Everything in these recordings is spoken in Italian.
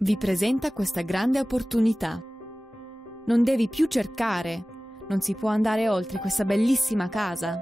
vi presenta questa grande opportunità. Non devi più cercare, non si può andare oltre questa bellissima casa.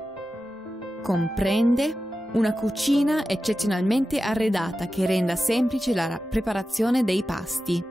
Comprende una cucina eccezionalmente arredata che renda semplice la preparazione dei pasti.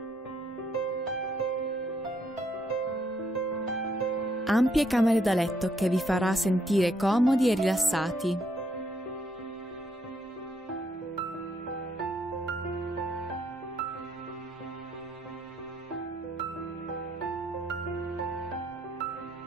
Ampie camere da letto che vi farà sentire comodi e rilassati.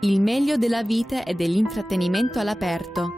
Il meglio della vita e dell'intrattenimento all'aperto.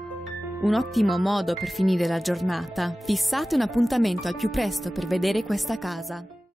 Un ottimo modo per finire la giornata. Fissate un appuntamento al più presto per vedere questa casa.